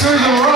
through the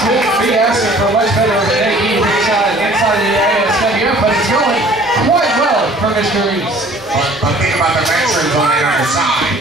Be asking for much better inside, the ASWF, but it's going quite well for Mr. East. But, but think about the veterans on side.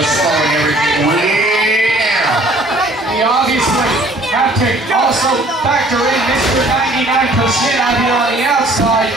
Slowing everything down. Obviously have to also factor in Mr. 99% out here on the outside,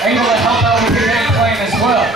able to help out with the game plan as well.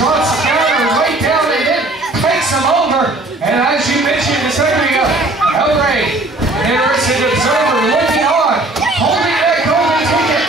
Just drops down and right down and then takes him over. And as you mentioned a second ago, El Rey, an interested observer looking on, holding that golden ticket,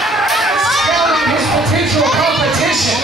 scouting his potential competition.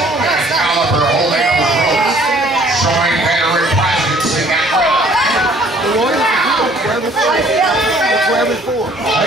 Caliber holding up the ropes, showing veteran presence in that ring.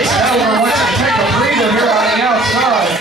X-Kaliber wants to take a breather here on the outside.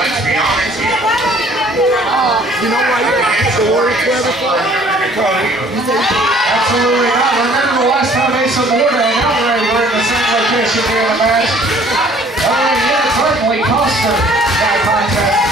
Let's be honest here. You know why you got the Warriors forever for? Absolutely not. Remember the last time Ace Amorta and El Rey were in the same location here in the match? Oh, El Rey inadvertently cost her that contest.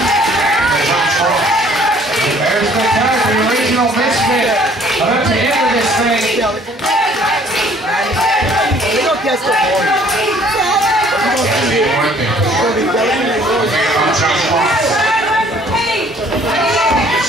There's our strong. There's the tag, the original misfit. About to enter this thing. They don't catch the Warriors. You don't see here. One thing. They'll be telling you the Warriors. Think about Josh Cross.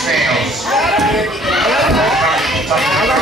Snails. I like that.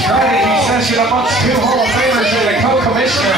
Strategy session amongst two and the co-commissioner.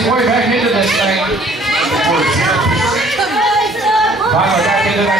Way back into this thing. Finally back into that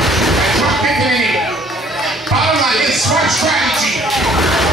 smart strategy.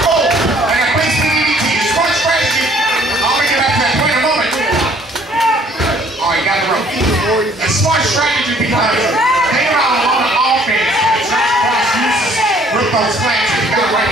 Oh, and a DDT, smart strategy. I'll back to that point in a moment. Oh, got the rope. It's smart strategy because a lot of offense Josh Cross uses those got right.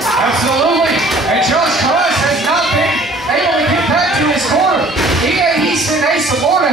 Absolutely. And Josh Cross has not been able to get back to his corner. EA East and Ace Zamora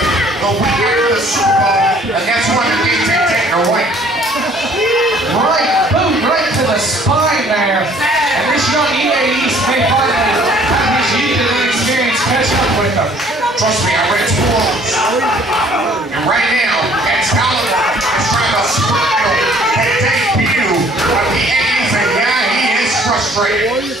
is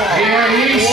East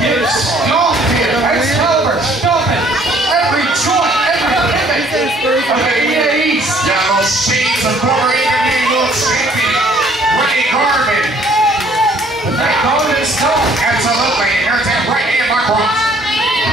gets stomped here. X-Kaliber stomping every joint, every pivot of the EA former intermediate champion, Ray Garvin. That golden stomp. Absolutely, and there's that right hand by Cross.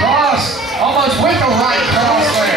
Cross almost with the right cross.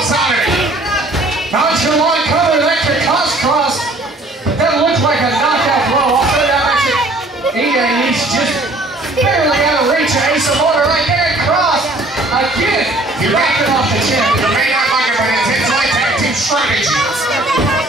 Be on the wrong side of it. Nonchalant cover that could cost Cross, but that looked like a knockout blow. Also, that makes it EA East just barely out of reach of Ace of Order right there. And Cross again, racking off the chin. You may not like it, but it's his like tag team strategy.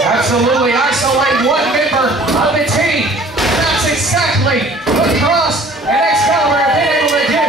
Absolutely isolate one member of the team. That's exactly what Cross and X-Kaliber have been able to do.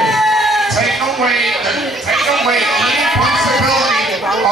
Take away, take away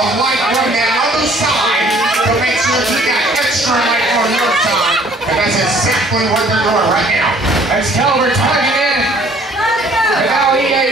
of light from other side to make sure you got extra light on your side. And that's exactly what they're doing right now. X-Kaliber tagging in. And now uh, a got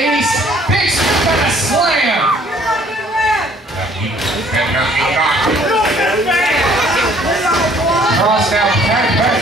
Cross now back back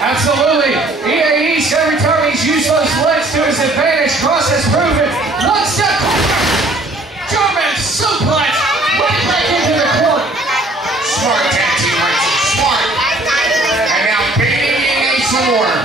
Absolutely. EA East, every time he's used those legs to his advantage, Cross has proven. One step quicker. German suplex. Right back into the court. Smart tag team, Richard. Smart. And now beating some more.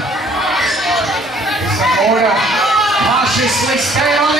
Sakura cautiously stay on.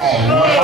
Oh,